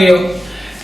မီတို့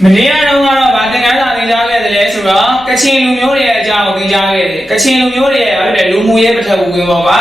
မနေ့ကတော့ကတော့ဗာသင်္ကန်းစာသင်ကြားခဲ့တယ်လဲဆိုတော့ကချင်လူမျိုးတွေရဲ့အကြောင်းကိုသင်ကြားခဲ့တယ်ကချင်လူမျိုးတွေရဲ့ဘာဖြစ်လဲလူမှုရေးပထဝီဝင်ပေါ်မှာ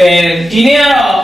အဲဒီနေ့ကတော့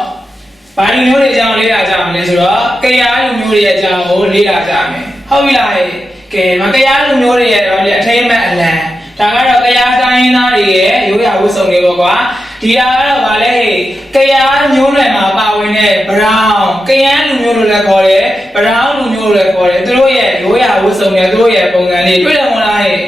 ဘာလူမျိုးတွေအကြောင်းလေ့လာကြမလဲဆိုတော့ကရားလူမျိုးတွေရဲ့အကြောင်းကိုလေ့လာကြမယ်ဟုတ်ပြီလားဟဲ့ကဲမကရားလူမျိုးတွေရဲ့ဘာလဲအထိမ့်မဲ့အလံဒါကတော့ကရားတိုင်းရင်းသားတွေရဲ့ရိုးရာဝတ်စုံတွေပေါ့ကွာ ဒီဟာကတော့ဗာလဲဟဲ့ကရားမျိုးနွယ်မှာပါဝင်တဲ့ brown ကရန်လူမျိုးလို့လည်းခေါ်တယ် brown လူမျိုးလို့လည်းခေါ်တယ်သူတို့ရဲ့ရိုးရာဝတ်စုံတွေသူတို့ရဲ့ပုံစံလေးတွေ့တယ်မလားဟဲ့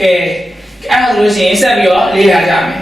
ကဲအဲ့ဒါဆိုလို့ရှိရင်ဆက်ပြီးတော့လေ့လာကြမယ်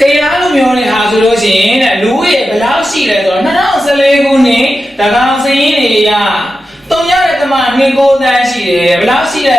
ကရန်လူမျိုးတွေဟာဆိုလို့ရှိရင်တဲ့လူရဲ့ဘယ်လောက်ရှိလဲဆိုတော့2014ခုနှစ်တကောင်စရင်တွေရတုံရတဲ့တမနှစ်ကိုတန်းရှိတယ်ဘယ်လောက်ရှိလဲ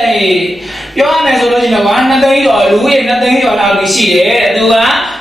ပြောရမယ်ဆိုလို့ရှိရင်တော့2သိန်းကျော်လူရဲ့2သိန်းကျော်လောက်ရှိတယ်သူက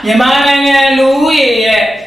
မြန်မာနိုင်ငံလူရဲ့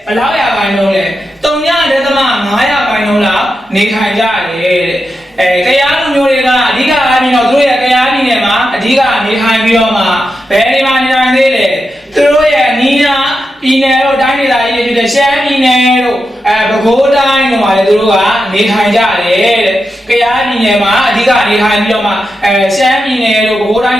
ဘယ်လောက်ရပိုင်းလုံးလဲတုံရတဲ့တမ900ပိုင်းလုံးလောက်နေထိုင်ကြတယ်တဲ့အဲကရားလူမျိုးတွေကအဓိကအားဖြင့်တော့သူတို့ရဲ့ကရားပြည်နယ်မှာအဓိကနေထိုင်ပြီးတော့မှဘယ်နေမှာနေထိုင်သေးလဲသူတို့ရဲ့နီးနားပြည်နယ်တို့တိုင်းဒေသကြီးတွေဖြစ်တဲ့ရှမ်းပြည်နယ်တို့ အဲပဲခူးတိုင်းတို့မှာလည်းသူတို့ကနေထိုင်ကြတယ်တဲ့ကရားပြည်နယ်မှာအဓိကနေထိုင်ပြီးတော့မှအဲရှမ်းပြည်နယ်တို့ပဲခူးတိုင်း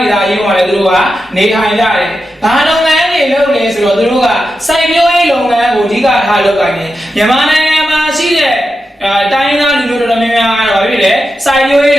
ဒေသကြီးတို့မှာလည်းသူတို့ကနေထိုင်ကြတယ်ဘာလုပ်ငန်းတွေလုပ်လဲဆိုတော့သူတို့ကစိုက်ပျိုးရေးလုပ်ငန်းကိုအဓိကထားလုပ်ကိုင်နေမြန်မာနိုင်ငံမှာရှိတဲ့အဲတိုင်းသားလူမျိုးတော်တော်များများကတော့ဖြစ်တယ်စိုက်ပျိုးရေးလုပ်ငန်းကိုအ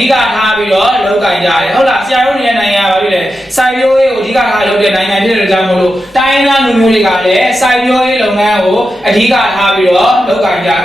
ဓိကထားပြီးတော့လုပ်ကိုင်ကြတယ်ဟုတ်လားဆရာတို့နေတဲ့နိုင်ငံကဖြစ်တယ်စိုက်ပျိုးရေးကိုအဓိကထားလုပ်တဲ့နိုင်ငံဖြစ်တဲ့ကြောင့်မို့လို့တိုင်းသားလူမျိုးတွေကလည်းစိုက်ပျိုးရေးလုပ်ငန်းကိုအဓိကထားပြီးတော့လုပ်ကိုင်ကြတယ်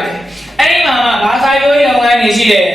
အဲ့ဒီမှာမှဘာစိုက်ပျိုးရေးလုပ်ငန်းတွေရှိတယ်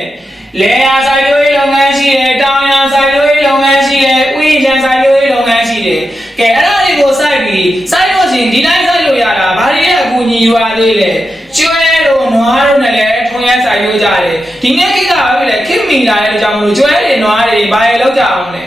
လေယာစိုက်ပျိုးရေးလုပ်ငန်းရှိတယ်တောင်ယာစိုက်ပျိုးရေးလုပ်ငန်းရှိတယ်ဥယျာဉ်စိုက်ပျိုးရေးလုပ်ငန်းရှိတယ်ကဲအဲ့ဒါတွေကိုစိုက်ပြီးစိုက်လို့ရှိရင်ဒီတိုင်းစိုက်လို့ရတာဘာတွေရဲ့အကူအညီယူရသေးလဲကျွဲတို့နွားတို့နဲ့လည်း ထွန်ရဲစိုက်လို့ကြတယ်ဒီနေ့ကိစ္စကပဲလေခင်မီလာတဲ့ကြောင့်မလို့ကျွဲတွေနွားတွေဘာတွေလောက်ကြအောင်လဲ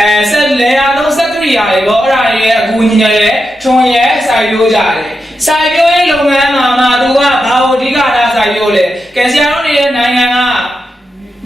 အဲဆက်လေယာသုံးစက်ကရိယာတွေပေါ့အဲ့ဒါတွေရဲ့အကူအညီနဲ့လည်းထွန်ရဲစိုက်လို့ကြတယ်စိုက်ပျိုးရေးလုပ်ငန်းမှာမှသူကဘာကိုအဓိကထားစိုက်ပျိုးလဲကဲဆရာတို့နေတဲ့နိုင်ငံက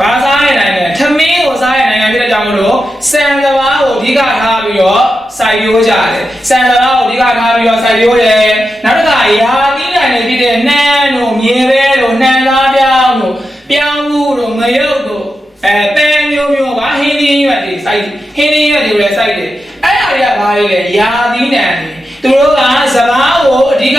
ဘာစားရနိုင်ငံထမင်းကိုစားရနိုင်ငံဖြစ်တဲ့ကြောင့်မလို့စံစဘာကိုအဓိကထားပြီးတော့စိုက်ပျိုးကြတယ်စံစဘာကိုအဓိကထားပြီးတော့စိုက်ပျိုးတယ်နောက်တစ်ခါရာသီးနိုင်ငံဖြစ်တဲ့နှမ်း တို့မြေပဲတို့နှမ်းသားပြောင်းတို့ပြောင်းမှုတို့ငရုတ်တို့အဲပဲမျိုးမျိုးပါဟင်းသီးရွက်တွေစိုက်ဟင်းသီးရွက်တွေလည်းစိုက်တယ်အဲ့ဒါတွေကဘာတွေလဲရာသီးနိုင်ငံတွေသူတို့ကစဘာကိုအဓိက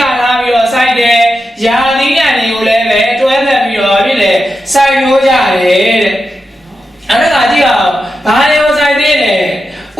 ထားပြီးတော့စိုက်တယ်ရာသီးနိုင်ငံတွေကိုလည်းပဲတွဲဖက်ပြီးတော့ဖြစ်တယ်စိုက်ပျိုးကြတယ်တဲ့ အဲ့ဒါကကြည့်အောင်ဘာတွေကိုစိုက်သေးလဲ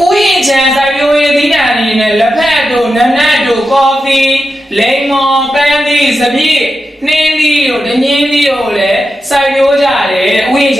ဥယျာဉ်ချံစိုက်ပျိုးရေးသီးနှံအနေနဲ့လက်ဖက်တို့နနတ်တို့ကော်ဖီလိမ္မော်ပန်းသီးစပြည့်နှင်းသီးတို့ဒညင်းသီးတို့လည်းစိုက်ပျိုးကြ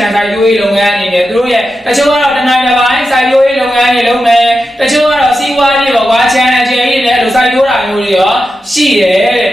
တယ်ဥယျာဉ်ချံစိုက်ပျိုးရေးလုပ်ငန်းအနေနဲ့သူတို့ရဲ့တချို့ကတော့တနိုင်တစ်ပိုင်းစိုက်ပျိုးရေးလုပ်ငန်းတွေလုပ်မယ်တချို့ကတော့စီးပွားရေးပေါ့ကွာချမ်းအကျယ်ကြီးလည်းအဲ့လိုစိုက်ပျိုးတာမျိုးတွေရောရှိတယ်တဲ့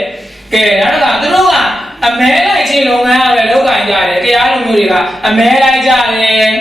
ကဲနောက်တစ်ခါသူတို့ကအမဲလိုက်ခြင်းလုပ်ငန်းကလည်းလုပ်ကင်ကြတယ်တရားလူမျိုးတွေကအမဲလိုက်ကြတယ်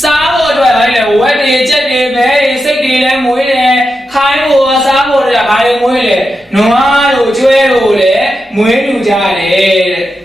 စားဖို့အတွက်လည်းလေဝက်တွေကြက်တွေဘဲတွေစိတ်တွေလည်းမွေးတယ်ခိုင်းဖို့စားဖို့တွေကဘာတွေမွေးလဲနွားတို့ကျွဲတို့လည်းမွေးလူကြတယ်တဲ့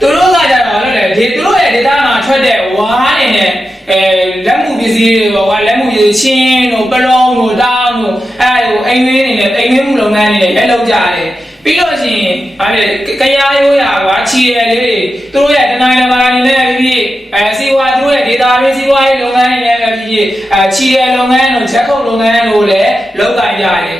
သူတို့ကကြတော့လည်းဒီသူတို့ရဲ့ဒေတာမှာ ထွက်တဲ့ဝါးနေနဲ့အဲလက်မှုပစ္စည်းတွေပေါ့ကွာလက်မှုပစ္စည်းချင်းတို့ပလုံးတို့တောင်းတို့အဲဟိုအိမ်ဝင်းနေနဲ့အိမ်ဝင်းမှုလုပ်ငန်းတွေလည်းလုပ်ကြတယ်ပြီးတော့ရှင်ဗါလေကရားရိုးရာကွာချီရယ်လေးတွေသူတို့ရဲ့တနိုင်တစ်ပါးအနေနဲ့ပြီးအဲစီဝါသူတို့ရဲ့ဒေတာရင်းစီဝါရေးလုပ်ငန်းတွေနဲ့ပြီးပြီးအဲချီရယ်လုပ်ငန်းတို့ချက်ခုတ်လုပ်ငန်းတို့လည်းလုပ်ကိုင်ကြတယ်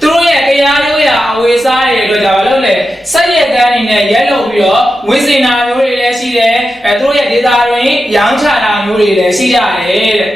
သူ တို့ရဲ့ကရားရိုးရာအဝေစားတွေအတွက်ကြောင့်လုပ်လေစက်ရက်ကန်းနေနဲ့ရက်လုပ်ပြီးတော့ဝိစင်နာမျိုးတွေလည်းရှိတယ်အဲသူတို့ရဲ့ဒေတာရင်းရောင်းချတာမျိုးတွေလည်းရှိကြတယ်တဲ့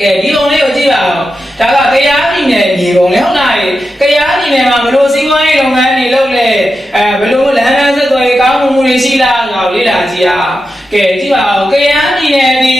ကဲဒီပုံလေးကိုကြည့်ပါဦးဒါကကြားပြည်နယ်မြေပုံလေဟုတ်လားကြားပြည်နယ်မှာဘလို့စီးပွားရေးလုပ်ငန်းတွေလုပ်လဲအဲဘလို့လမ်းလမ်းဆက်သွယ်ရေးကောင်းမှုတွေရှိလားငါလေ့လာကြည့်အောင်ကဲကြည့်ပါဦးကြားပြည်နယ်ဒီ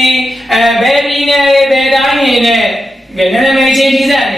အဲဘယ်ပြည်နယ်တွေဘယ်တိုင်းနေနဲ့ကဲနည်းနည်းလေးချင်းကြီးစက်အနေ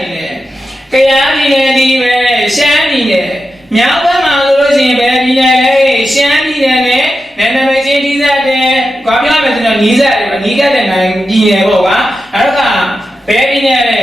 နဲ့ကြားပြည်နယ်ဒီပဲရှမ်းပြည်နယ်မြောက်ဘက်မှာဆိုလို့ရှိရင်ဘယ်ပြည်နယ်လဲရှမ်းပြည်နယ်နဲ့နည်းနည်းလေးချင်းကြီးစက်တယ်ကြွားပြမယ်ဆိုတော့နီးစက်တယ်နီးကတဲ့နိုင်ငံပြည်နယ်ပေါ့ကွာအဲ့တော့ကဘယ်ပြည်နယ်လဲ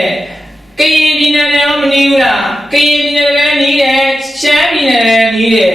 ကရင်ပြည်နယ်နဲ့ရောမနီးဘူးလားကရင်ပြည်နယ်လည်းနီးတယ်ရှမ်းပြည်နယ်လည်းနီးတယ်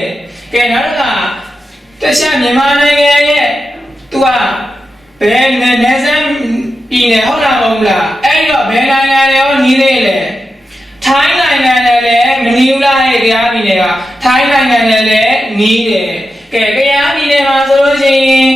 ကဲနောက်တော့ကတခြားမြန်မာနိုင်ငံရဲ့သူကဘယ်နယ်နယ်စပ်ပြည်နယ်ဟုတ်လားမဟုတ်လားအဲ့တော့ဘယ်နိုင်ငံလဲရောနီးသေးလဲထို င်းနိုင်ငံနဲ့လည်းမနီးဘူးလားရဲ့တရားပြည်နယ်ကထိုင်းနိုင်ငံနဲ့လည်းနီးတယ်ကကဲကရပြည်နယ်မှာဆိုလို့ရှိရင်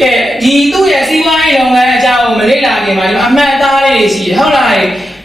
ကဲဒီသူ့ရဲ့စီးပွားရေးလုပ်ငန်းအကြောင်းကိုမလေ့လာခင်မှာဒီမှာအမှတ်အသားလေးတွေရှိတယ်ဟုတ်လား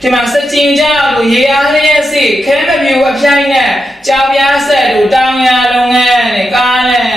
ဒီမှာစကြင်ကြောက်လို့ရေအားလေးရဲ့စိခဲမပြူအပြိုင်နဲ့ကြောင်ပြားဆက်လို့တောင်ရလုပ်ငန်းနဲ့ကားနဲ့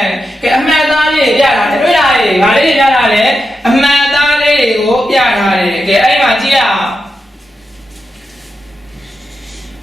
ကဲအမှတ်အသားလေးတွေပြတာတွေ့လားလေဗာလေးတွေပြတာလေအမှတ်အသားလေးတွေကိုပြထားတယ်ကဲအဲ့မှာကြည့်ရအောင်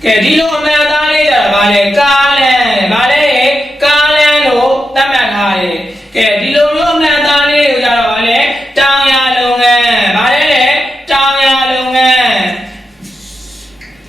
ကဲဒီလိုအမှန်အသားလေးကြတာဗာလဲကားလန်းဗာလဲကားလန်းလို့သတ်မှတ်ထားတယ်ကဲဒီလိုမျိုးအမှန်အသားလေးကိုကြတော့ဗာလဲတောင်ရလုပ်ငန်းဗာလဲလေတောင်ရလုပ်ငန်း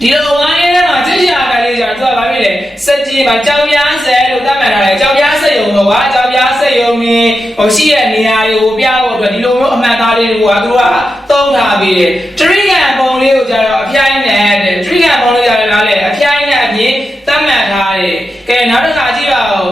ဒီလိုဝိုင်းထဲမှာကြည့်ရတာလေးကြတော့သူကဗာပြီလေစက်ကြီးမှာကြောင်ပြားဆယ်လို့သတ်မှတ်ထားတယ်ကြောင်ပြားဆက်ယုံတော့ကွာကြောင်ပြားဆက်ယုံနေဟိုရှိရဲ့နေရာတွေကိုပြဖို့အတွက်ဒီလိုမျိုးအမှန်အသားလေးတွေကသူကသုံးထားပြီးတယ်တရိကံပုံလေးကိုကြတော့အပြိုင်နဲ့တဲ့တရိကံပုံလေးကြတော့လားလေအပြိုင်နဲ့အပြင်သတ်မှတ်ထားတယ်ကဲနောက်တစ်ခါကြည့်ပါဦး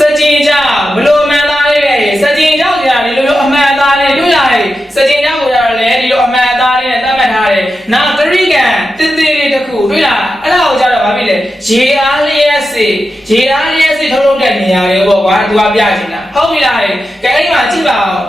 စကြင်ကြောင့်ဘလို့အမှန်သားလေးလေစကြင်ကြောင့်ကြာဒီလိုလိုအမှန်သားလေးတွေ့ရတယ်စကြင်ကြောင့်ကိုရတော့လေဒီလိုအမှန်သားလေးနဲ့သတ်မှတ်ထားတယ်နောက်တရိကံတင်းသေးလေးတစ်ခုတွေ့လားအဲ့ဒါကိုကြတော့ဗာပြီလေရေအားလျက်စီရေအားလျက်စီထုတ်လုပ်တဲ့နေရာတွေပေါ့ကွာသူကပြချင်တာဟုတ်ပြီလားကဲအဲ့ဒီမှာကြည့်ပါဦး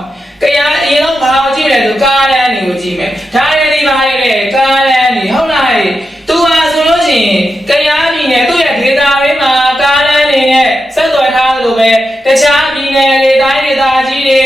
ကရအရင်တော့ဘာကိုကြည့်လဲဆိုကားလမ်းတွေကိုကြည့်မယ်ဒါရည်ဒီပါလေကားလမ်းတွေဟုတ်လားသူဟာဆိုလို့ရှိရင်ကရပြည်နယ်သူ့ရဲ့ဒေတာတွေမှာ လိုပဲတခြားပြည်နယ်တွေတိုင်းဒေသကြီးတွေ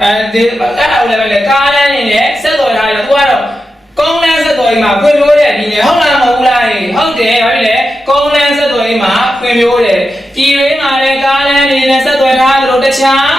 အဲဒီအဲ့ဒါကိုလည်းပဲလေကားလမ်းတွေနဲ့ဆက်သွယ်ထားတယ်သူကတော့ကုန်းလမ်းဆက်သွယ်ရေးမှာဖွံ့ဖြိုးတဲ့ပြည်နယ်ဟုတ်လားမဟုတ်လားဟုတ်တယ်ဟုတ်ပြီလေကုန်းလမ်းဆက်သွယ်ရေးမှာဖွံ့ဖြိုးတယ်ပြည်တွင်းမှာလည်းကားလမ်းတွေနဲ့ဆက်သွယ်ထားသလိုတခြား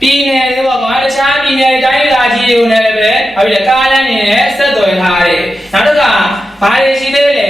ပြည်နယ်တွေပေါ့ကွာတခြားပြည်နယ်တိုင်းဒေသကြီးတွေကိုလည်းပဲဘာဖြစ်လဲကားလမ်းနေနဲ့ဆက်သွယ်ထားတယ်နောက်တစ်ခါဘာတွေရှိသေးလဲ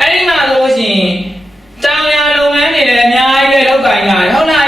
အဲ့ဒီမှာဆိုလို့ရှိရင်တောင်ယာလုပ်ငန်းတွေလည်းအများကြီးပဲလုပ်ကို င်ကြတယ်ဟုတ်လား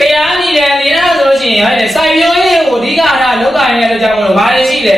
ကရားပြည်နယ်ဒီအဲ့ဒါဆိုလို့ရှိရင်ဟုတ်တယ်စိုက်ပျိုးရေးကိုအဓိကထားလုပ်ကိုင်ရတဲ့ကြောင့်မလို့ဘာတွေရှိလဲ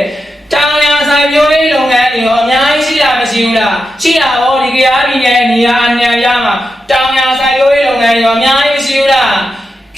တောင်ယာစိုက်ပျိုးရေးလုပ်ငန်းတွေရောအများကြီးရှိတာမရှိဘူးလားရှိတာဟောဒီကရားပြည်နယ်နေရာအနှံရမှာတောင်ယာစိုက်ပျိုးရေးလုပ်ငန်းတွေရောအများကြီးမရှိဘူးလား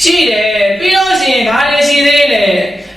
ရှိတယ်ပြီးတော့ရှင်ဘာလဲရှိသေးလဲ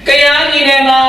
ကရားပြည်နယ်မှာ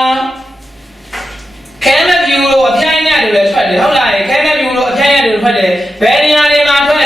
ခဲမပြူလို့အပြိုင်နဲ့တွေထွက်တယ်ဟုတ်လားခဲမပြူလို့အပြိုင်နဲ့တွေထွက်တယ်ဘယ်နေရာတွေ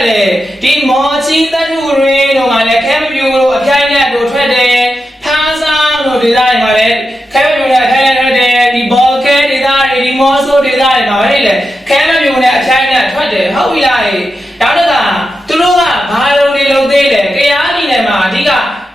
မှာထွက်လဲဒီမော်ချီတတ်ထုရင်းတို့မှာလည်းခဲမပြူလို့အပြိုင်နဲ့တို့ထွက်တယ်ဖားဆောင်တို့ဒေသတွေမှာလည်းခဲမပြူနဲ့အပြိုင်နဲ့ထွက်တယ်ဒီဘော်ကဲဒေသတွေဒီမော်ဆိုဒေသတွေမှာပဲလေခဲမပြူနဲ့အပြိုင်နဲ့ထွက်တယ်ဟုတ်ပြီလားနောက်တစ်ခါသူတို့ကဘာလုံးတွေလုပ်သေးလဲကရားပြည်နယ်မှာအဓိက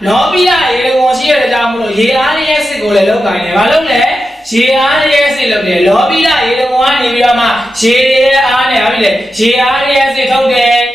လောဘီယာရေလုံဝန်ရှိရတဲ့ကြောင့်မလို့ရေအားရဲ့စစ်ကိုလည်းလောက်ကိုင်းတယ်။ဘာလို့လဲ။ရေအားရဲ့စစ်လုပ်တယ်။လောဘီယာရေလုံဝန်ကနေပြီးတော့မှရေရဲ့အားနဲ့ဟုတ်ပြီလေ။ရေအားရဲ့စစ်ထုတ်တယ်။သူတို့ရဲ့ပြည်နယ်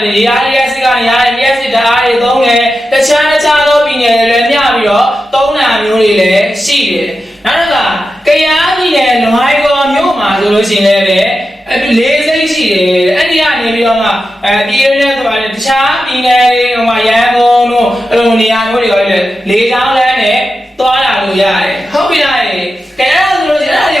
တွေမှာရေအားရဲ့စစ်ကနေရတဲ့လျှက်စစ်ဓာတ်တွေသုံးတယ်။တခြားတခြားသောပြည်နယ်တွေလည်းမျှပြီးတော့သုံးတာမျိုးတွေလည်းရှိတယ်။နောက်တစ်ခါကရားပြည်နယ်လွိုင်းကော်မြို့မှာဆိုလို့ရှိရင်လည်းအဲ့ဒီလေးစိတ်ရှိတယ်အဲ့ဒီကနေပြီးတော့မှအဲပြည်ရင်းနဲ့ဆိုတာလေတခြားပြည်နယ်တွေဟိုမှာရန်ကုန်တို့အဲ့လိုနေရာမျိုးတွေကလည်းလေချောင်းလမ်းနဲ့သွားလာလို့ရတယ်ဟုတ်ပြီလားကဲအဲ့ဒါဆိုလို့ရှိရင်အဲ့ဒါတွေ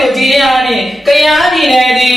ကိုကြည့်ရရင်ကရားပြည်နယ်ဒီ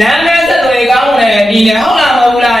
လမ်းမဲဆက်သွယ်ကောင်းတယ်ပြည်နယ်ဟုတ်လားမဟုတ်လား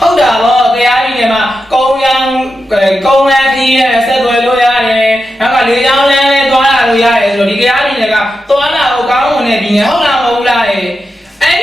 ဟုတ်တာဗောကရားပြည်နယ်မှာကုန်းရန်ကုန်းလမ်းကြီးနဲ့ဆက်သွယ်လို့ရတယ်နောက်ကလေချောင်းလမ်းနဲ့သွားလာလို့ရတယ်ဆိုတော့ဒီကရားပြည်နယ်ကသွားလာဖို့ကောင်းတဲ့ပြည်နယ်ဟုတ်လားမဟုတ်လား အဲ့ဒီ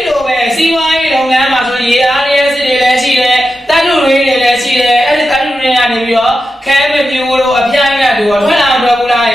လိုပဲစီးပွားရေးလုပ်ငန်းမှာဆိုရေအားရဲစစ်တွေလည်းရှိတယ်တတ်လူတွေလည်းရှိတယ်အဲ့ဒီတတ်လူတွေကနေပြီးတော့ခဲမပြူလို့အပြိုင်ကတူတော့ထွက်လာတော့ဘူးလား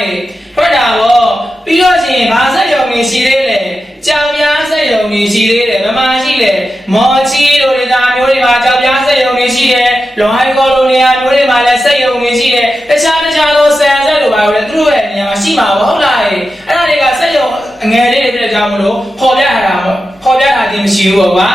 ထွက်တာဗောပြီးတော့ရှင်ဘာဆက်ယုံနေရှိသေးလဲကြောင်ပြားဆက်ယုံနေရှိသေးတယ်မမရှိလေမော်ချီတို့ဒေသမျိုးတွေမှာကြောင်ပြားဆက်ယုံနေရှိတယ်လွန်ဟိုင်ကော်လိုနေရာမျိုးတွေမှာလည်းဆက်ယုံနေရှိတယ်တခြားတခြားသောဆန်ဆက်တို့ပါပဲသူတို့ရဲ့နေရာမှာရှိမှာဗောဟုတ်လားအဲ့ဒါတွေကဆက်ယုံအငယ်လေးတွေဖြစ်တဲ့ကြောင့် မလို့ပေါ်ပြထားတာဗောခေါ်ပြတာဒီမရှိဘူးပေါ့ကွာ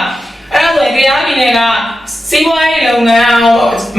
အဲ့ဒါဆိုရင်ကြားပြည်နယ်ကစီးပွားရေးလုပ်ငန်း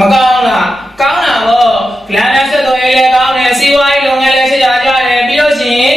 မကောင်းလားကောင်းတာပေါ့လမ်းလမ်းဆက်သွယ်ရေးလည်းကောင်းတယ်စီးပွားရေးလုပ်ငန်းလည်းဖြစ်ကြကြတယ်ပြီးလို့ရှိရင်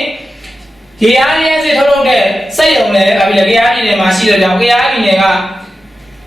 ရေအားရဲစစ်ထုတ်လုပ်တဲ့စက်ရုံလည်းအပြင်ကြားပြည်နယ်မှာရှိတဲ့ကြောင့်ကြားပြည်နယ်က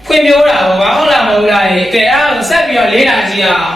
ဖွံ့ဖြိုးတာပေါ့ကွာဟုတ်လားမဟုတ်လားကဲအဲ့ဒါဆက်ပြီးတော့လေးလာကြည့်အောင်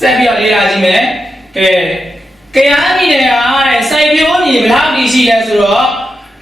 ဆက်ပြီးတော့လေးလာကြည့်မယ်ကဲ ကရားပြည်နယ်ကတဲ့စိုက်ပျိုးမြေဘယ်လောက်ကြီးရှိလဲဆိုတော့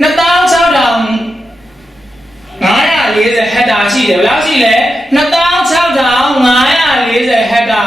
26,540ဟက်တာရှိတယ်ဘယ်လောက်ရှိလဲ26,540ဟက်တာ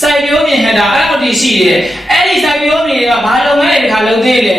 စိုက်ပျိုးမြေဟက်တာအဲ့လောက်ကြီးရှိတယ်အဲ့ဒီစိုက်ပျိုးမြေတွေကဘာလုပ်ငန်းတွေတခါလုပ်သေးလဲ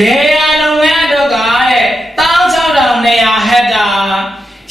လေယာလုပ်ငန်းအတွက်ကတဲ့16,200ဟက်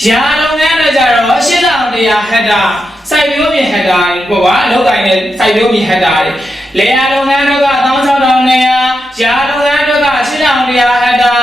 ရာလုပ်ငန်းတော့ကြတော့ရှင်းအောင်တရားဟက်တာစိုက်ပျိုးမြေဟက်တာပေါ့ကွာအလုပ်ကိုင်းနဲ့စိုက်ပျိုးမြေဟက်တာတွေ လေယာလုပ်ငန်းတော့က16000နေရာရာလုပ်ငန်းတော့ကရှင်းအောင်တရားဟက်တာ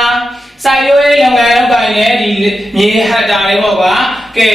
စိုက်ပျိုးရေးလုပ်ငန်းလုပ်ကိုင်းနဲ့ဒီမြေဟက်တာတွေပေါ့ကွာကဲ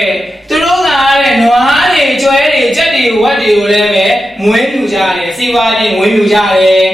သူတို့ကတဲ့နွားတွေကျွဲတွေကြက်တွေဝက်တွေကိုလည်းပဲမွေးမြူကြတယ်စီးပွားရေးမွေးမြူကြတယ်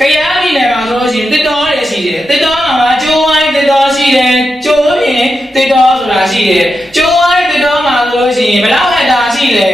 ကရားပြည်နယ်မှာဆိုလို့ရှိရင်တစ်တော်ရရှိတယ်တစ်တော်မှာကျိုးဝိုင်းတစ်တော်ရှိတယ်ကျိုးပြင်တစ်တော်ဆိုတာရှိတယ်ကျိုးဝိုင်းတစ်တော်မှာဆိုလို့ရှိရင်ဘယ်လောက်ဟက်တာရှိလဲ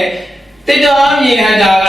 တစ်တော်မြေဟက်တာက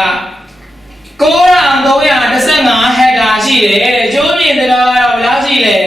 9315ဟက်တာရှိတယ်တဲ့ကျိုးပြင်တစ်တော်ကတော့ဘယ်လောက်ရှိလဲ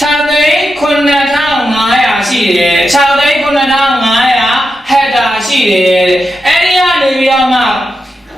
6သိန်း9500ရှိတယ်6သိန်း9500ဟက်တာရှိတယ်တဲ့အဲ့ဒီကနေပြီးတော့မှ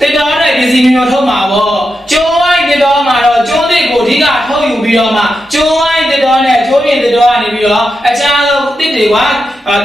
တစ်တော်တဲ့ပစ္စည်းမျိုးထုတ်မှာပေါ့ကျိုးဝိုင်းတစ်တော်မှာတော့ကျိုးသစ်ကိုအဓိကထုတ်ယူပြီးတော့မှကျိုးဝိုင်းတစ်တော်နဲ့ကျိုးပြင်တစ်တော်ကနေပြီးတော့အခြားသောတစ်တွေက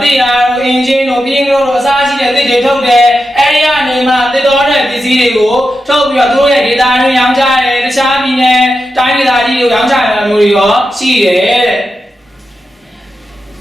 တစ်ရာတို့အင်ဂျင်တို့ပြင်းကလေးတို့အစားရှိတဲ့တစ်တွေထုတ်တယ်အဲဒီကနေမှတစ်တော်တဲ့ပစ္စည်းတွေကို ထုတ်ပြီးတော့သူတို့ရဲ့ဒေတာတွေရောင်းကြတယ်တခြားပြည်နယ်တိုင်းဒေသကြီးတွေရောင်းကြတယ်မျိုးတွေရောရှိတယ်တဲ့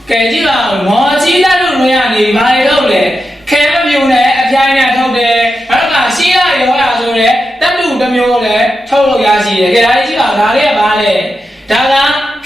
ကဲကြည့်ပါဦးမော်ကြီးတက်လို့လွှဲရနေပြီဘာတွေထုတ်လဲခဲမမျိုးနဲ့အပြိုင်နဲ့ထုတ်တယ်နောက်ကရှင်းရရောရဆိုရဲတက်လူတစ်မျိုးလည်းထုတ်လို့ရရှိတယ်ကဲဒါလေးကြည့်ပါဦးဒါလေးကဘာလဲဒါက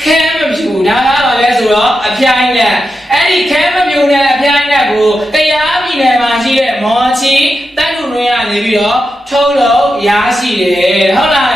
ခဲမမျိုးဒါကဘာလဲဆိုတော့အပြိုင်နဲ့အဲ့ဒီခဲမမျိုးနဲ့အပြိုင်နဲ့ကိုတရားပြည်နယ်မှာရှိတဲ့မော်ကြီးတက်လူလွှဲရနေပြီးတော့ထုတ်လို့ ရရှိတယ်ဟုတ်လား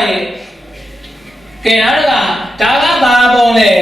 ကဲနောက်ကဒါကဘာပုံလဲ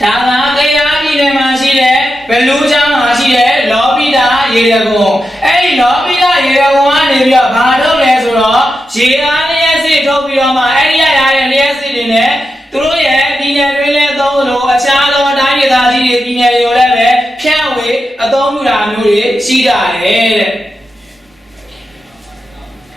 ဒါကတရားပြည်နယ်မှာရှိတဲ့ဘလူးချမ်းမှာရှိတဲ့လောပိတာရေရကုံအဲ့ဒီလောပိတာရေရကုံကနေပြီးတော့ဘာထုတ်လဲဆိုတော့ရေအားလျက်စစ်ထုတ်ပြီးတော့မှအဲ့ဒီရရတဲ့လျက်စစ်တွေနဲ့သူတို့ရဲ့ပြည်နယ်တွင်းလဲသုံးလို့အခြားသောတိုင်းဒေသကြီးတွေပြည်နယ်တွေကိုလည်းပဲဖြန့်ဝေအသုံးပြုတာမျိုးတွေရှိကြတယ်တဲ့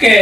ကဲ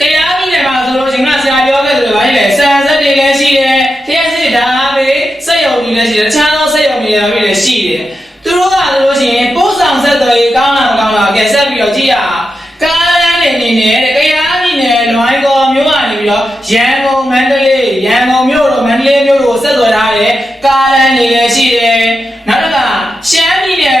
တရားပြည်နယ်မှာဆိုလို့ရှင်ကဆရာပြောခဲ့သလိုပါလေဆန်ဆက်တွေလည်းရှိတယ်လျှက်စစ်ဓာတ်ပဲစက်ရုံတွေလည်းရှိတယ်တခြားသောစက်ရုံတွေလည်းရှိတယ်သူတို့ကဆိုလို့ရှိရင်ပို့ဆောင်ဆက်သွယ်ရေးကောင်းလာမကောင်းလာကဲဆက်ပြီးတော့ကြည့်ရအောင်ကားလမ်းနေနေနဲ့တရားပြည်နယ်လွိုင်းကော်မြို့ကနေပြီးတော့ရန်ကုန်မန္တလေးရန်ကုန်မြို့တို့မန္တလေးမြို့တို့ဆက်သွယ်ထားတဲ့ကားလမ်းတွေလည်းရှိတယ်နောက်တစ်ခါရှမ်းပြည်နယ်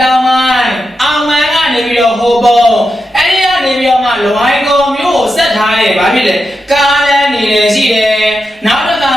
တောင်ပိုင်းအောင်မန်းကနေပြီးတော့ဟိုပုံအဲ့ဒီကနေပြီးတော့မှလွိုင်းကော်မြို့ကိုဆက်ထား တယ်ဗာဖြစ်တယ်ကားလမ်းတွေလည်းရှိတယ်နောက်တစ်ခါ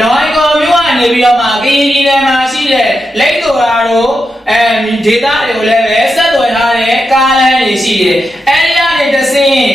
လွိုင်းကော်မြို့ကနေပြီးတော့မှကရင်ပြည်နယ်မှာရှိတဲ့လိတ်တော်ရာတို့အဲဒီဒေသတွေကိုလည်းပဲဆက်သွယ်ထားတဲ့ကားလမ်းတွေရှိတယ်အဲ့ဒီကနေတစ်ဆင့်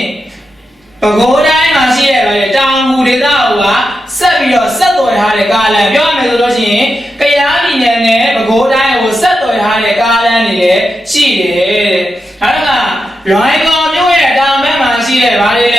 ပဲခူးတိုင်းမှာရှိတဲ့ဗါလေတောင်မူဒေသဟိုကဆက်ပြီးတော့ဆက်သွယ်ထားတဲ့ကားလမ်းပြောရမယ်ဆိုလို့ရှိရင်ကရားပြည်နယ်နဲ့ပဲခူးတိုင်းကိုဆက်သွယ်ထားတဲ့ကားလမ်းတွေလည်းရှိတယ်တဲ့။အဲဒါကလွိုင်းကော်မြို့ရဲ့တောင်ဘက်မှာရှိတဲ့ဗါလေလေ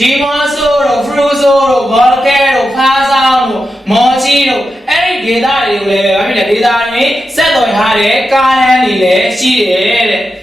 ဒီမော့ဆိုတို့ဖရူဆိုတို့ဘော်လကဲတို့ဖားဆောင်တို့မော်ချီတို့အဲ့ဒီဒေသတွေကိုလည်းဗါဖြစ်တယ်ဒေသတွေဆက်သွယ်ထားတဲ့ကားလမ်းတွေလည်းရှိတယ်တဲ့။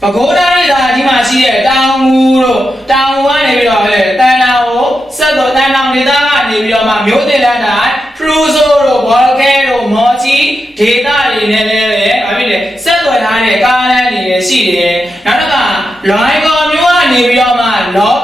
ပဲခူးတိုင်းဒေသကြီးမှာရှိတဲ့တောင်မူတို့တောင်မူကနေပြီးတော့လေတန်တောင်ကိုဆက်တော်တန်တောင်ဒေသကနေပြီးတော့မှမြို့တင်လန်းတိုင်းဖရူဆိုတို့ဘော်လကဲတို့မော်ချီဒေသတွေနဲ့လည်းပဲဘာဖြစ်လဲဆက်တော်ထားတဲ့ကားလမ်းတွေလည်းရှိတယ်နောက်တစ်ခါလွိုင်းကော်မြို့ကနေပြီးတော့မှလော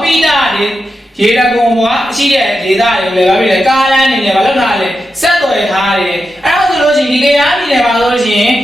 ပိတာတွေ ရေတကုံဘွားရှိတဲ့ဒေသတွေလည်းဘာဖြစ်လဲကားလမ်းတွေနဲ့ဘာလို့ထားလဲဆက်တော်ထားတယ်အဲ့ဒါဆိုလို့ရှိရင်ဒီကရားပြည်နယ်မှာဆိုလို့ရှိရင်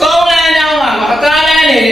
ကောင်းလန်းတောင်းပါကွာအကားလန်းနေ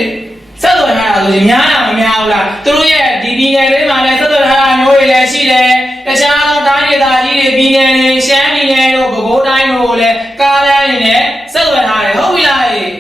ဆက်သွယ်ထားတာဆိုရင်များတာမများဘူးလားသူတို့ရဲ့ဒီပြည်နယ်လေးမှာလည်းဆက်သွယ်ထားတာမျိုးတွေလည်းရှိတယ်တခြားသောတိုင်းဒေသကြီးတွေပြည်နယ်တွေရှမ်းပြည်နယ်တို့ပဲခူးတိုင်းတို့ကိုလည်းကားလန်းနေနဲ့ဆက်သွယ်ထားတယ်ဟုတ်ပြီလားဟေ့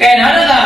ကဲနောက်တစ်ခါ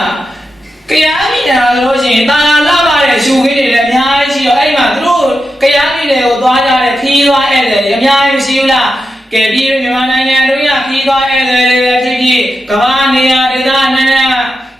ကရားပြည်နယ်ဆိုလို့ရှိရင်တာယာလာပါတဲ့ရှူခင်းတွေလည်းအများကြီးရှိတော့အဲ့ဒီမှာသူတို့ ကရားပြည်နယ်ကိုသွားကြတဲ့ခီးသွားဧည့်သည်တွေအများကြီးရှိဘူးလားကဲပြည်မြန်မာနိုင်ငံတို့ရခီးသွားဧည့်သည်တွေဖြစ်ဖြစ်ကမ္ဘာနေရာဒေသနဲ့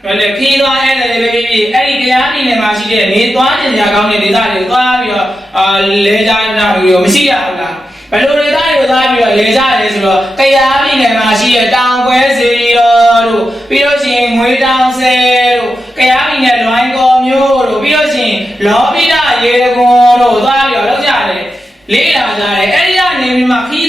ဘယ်လဲခီးသွားဧည့်သည်တွေပဲဖြစ်ဖြစ်အဲ့ဒီတရားပြည်နယ်မှာရှိတဲ့နေသွားကျင်ကြကောင်းတဲ့ဒေသတွေသွားပြီးတော့အာလဲကြတာမျိုးမရှိရဘူးလားဘယ်လိုဒေသတွေကိုသွားပြီးတော့လဲကြတယ်ဆိုတော့တရားပြည်နယ်မှာရှိတဲ့တောင်ပွဲစီရောတို့ပြီးတော့ရှင်ငွေတောင်ဆယ်တို့တရားပြည်နယ်လွိုင်းကော်မျိုးတို့ပြီးတော့ရှင်လောပိဒရေကွန်တို့သွားပြီးတော့လောက်ကြတယ် လေးလာကြတယ်အဲ့ဒီက နေပြီးမှခီး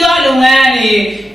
သွားလုပ်ငန်းတွေ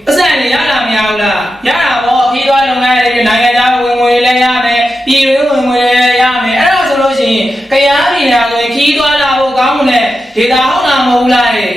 ပတ်စံတွေရတာမရဘူးလားရတာပေါ့ခီးသွားလုပ်ငန်းတွေနိုင်ငံခြားဝင်ငွေလည်းရမယ်ပြည်တွင်းဝင်ငွေလည်းရမယ်အဲ့ဒါဆိုလို့ရှိရင်ကရားပြည်နယ်ဆိုရင်ခီးသွားလာဖို့ကောင်းမလဲဒေတာဟုတ်တာမဟုတ်လားဟဲ့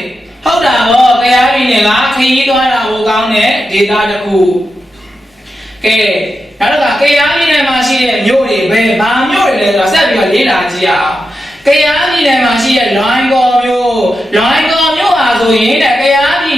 ဟုတ်တာပေါ့ကရားပြည်နယ်ကခရီးသွားတာဟိုကောင်းတဲ့ဒေတာတစ်ခုကဲနောက်တော့ကေယာပြည်နယ်မှာရှိတဲ့မြို့တွေဘယ်ဘာမြို့တွေလဲဆိုတာဆက်ပြီးတော့လေ့လာကြည့်ရအောင်ကေယာပြည်နယ်မှာရှိတဲ့လွိုင်းကော်မြို့လွိုင်းကော်မြို့ဟာဆိုရင်တဲ့ကေယာပြည်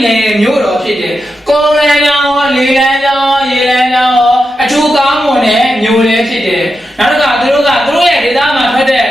နယ်မြို့တော်ဖြစ်တယ်ကုန်းလန်းကြောင်းရောလေလန်းကြောင်းရောရေလန်းကြောင်းရောအထူးကောင်းမွန်တဲ့မြို့လည်းဖြစ်တယ်နောက်တော့သူတို့ကသူတို့ရဲ့ဒေသမှာထွက်တဲ့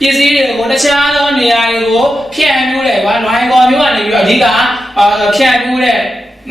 ပစ္စည်းတွေကိုတခြားသောနေရာတွေကိုဖြန့်ပြူးတယ်ကွာလွိုင်းကော်မျိုးကနေပြီးတော့အဓိကအာဖြန့်ပြူးတဲ့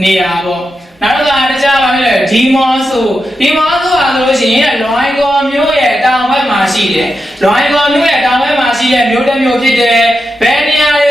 နေရာပေါ့နောက်တစ်ခါတခြားပါလေဒီမောဆိုဒီမောဆိုပါဆိုလို့ရှိရင်လွိုင်းကော်မျိုးရဲ့တောင်ဘက်မှာရှိတယ်လွိုင်းကော်မျိုးရဲ့တောင်ဘက်မှာရှိတဲ့မျိုးတစ်မျိုးဖြစ်တယ်ဘယ်နေရာတွေ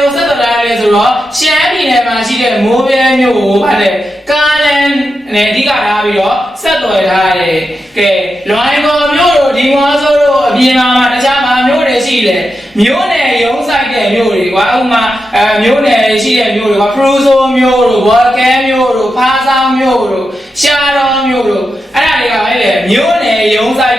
ကိုဆက်သွယ်ထားလဲဆိုတော့ရှမ်းပြည်နယ်မှာရှိတဲ့မိုးပြဲမျိုးကိုဗါတယ်ကားလန်နဲ့အဓိကထားပြီးတော့ဆက်သွယ်ထားတယ်ကဲလွိုင်းကော်မျိုးတို့ဒီမောဆိုတို့အပြင်မှာတခြားမှာမျိုးတွေရှိတယ်မျိုးနယ်ရုံးဆိုင်တဲ့မျိုးတွေကွာဥပမာအဲမျိုးနယ်ရှိတဲ့မျိုးတွေကွာဖရူဆိုမျိုးတို့ဘော်ကဲမျိုးတို့ဖားဆောင်မျိုးတို့ရှာတော်မျိုးတို့အဲ့ဒါတွေကပဲလေမျိုးနယ်ရုံးဆိုင်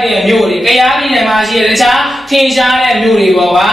တဲ့မျိုးတွေကရားပြည်နယ်မှာရှိတဲ့တခြားထင်ရှားတဲ့မျိုးတွေပေါ့ကွာ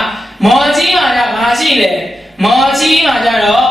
မော်ကြီးမှာကဘာရှိလဲ မော်ကြီးမှာကျတော့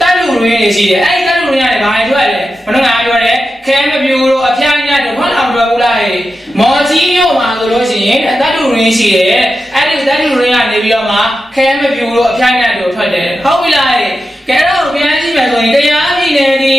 တက်လူရင်းတွေရှိတယ်အဲ့ဒီတက်လူရင်းကနေဘာတွေထွက်လဲဘယ်တော့ငါပြောတယ်ခဲမပြူတို့အဖျားညတ်တို့ဘာလာမပြောဘူးလားဟဲ့မော်ကြီးမြို့မှာဆိုလို့ရှိရင်တက်လူရင်းရှိတယ်အဲ့ဒီတက်လူရင်းကနေပြီးတော့မှခဲမပြူတို့အဖျားညတ်တို့ထွက်တယ်ဟုတ်ပြီလားဟဲ့ကဲတော့ပြန်ကြည့်မယ်ဆိုရင်တရားပြည်နယ်ဒီ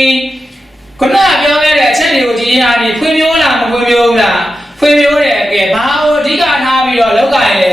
ခုနကပြောခဲ့တဲ့အချက်တွေကိုကြည့်ရပြီးဖွံ့ဖြိုးလားမဖွံ့ဖြိုးဘူးလားဖွံ့ဖြိုးတယ်ကဲဘာကိုအဓိကထားပြီးတော့လောက်ကရလဲ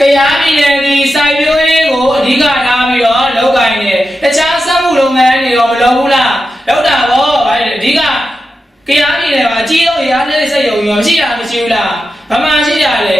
တရားပြည်နယ်ဒီစိုက်ပျိုးရေးကိုအဓိကထားပြီးတော့လောက်ကင်တယ်တခြားစက်မှုလုပ် ငန်းတွေရောမလုပ်ဘူးလားလောက်တာဗောဗါအဓိကကြရားပြည်နယ်မှာအကြီးဆုံးရာနဲ့စက်ရုံရောမရှိတာမရှိဘူးလားဘာမှရှိကြလဲ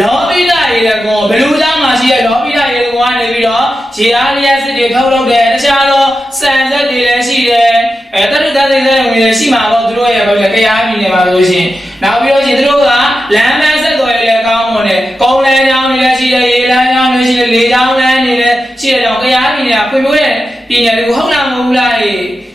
လောပိဒရေလကောဘယ်လိုကြောင့်မှရှိရလောပိဒရေလကောကနေပြီးတော့ရေအားလျက်စစ်တွေထုတ်လုပ်တယ်တခြားသောစံစက်တွေလည်းရှိတယ်အဲတတုတသိစက်ရုံတွေလည်းရှိမှာပေါ့သူတို့ရဲ့ဘာလဲကြရားပြည်နယ်မှာဆိုလို့ရှိရင်နောက်ပြီးတော့ရှင်သူတို့ကလမ်းမဆက်သွယ်လည်းကောင်းမွန်တယ်ကုန်းလမ်းကြောင်းတွေလည်းရှိတယ်ရေလမ်းကြောင်းတွေရှိတယ်လေကြောင်းလမ်းတွေလည်းရှိတယ်တော့ကြရားပြည်နယ်ကဖွံ့ဖြိုးတဲ့ပြည်နယ်တွေကိုဟုတ်လားမဟုတ်ဘူးလား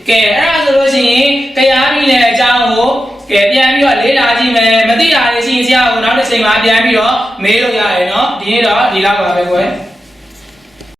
ကဲအဲ့ဒါဆိုလို့ရှိရင်တရားပြည်နယ်အကြောင်းကိုကဲပြန်ပြီးတော့လေ့လာကြည့်မယ်မသိတာတွေရှိရင်ဆရာကနောက်တစ် ချိန်မှာပြန်ပြီးတော့မေးလို့ရတယ်နော်ဒီနေ့တော့ဒီလောက်ပါပဲကွယ်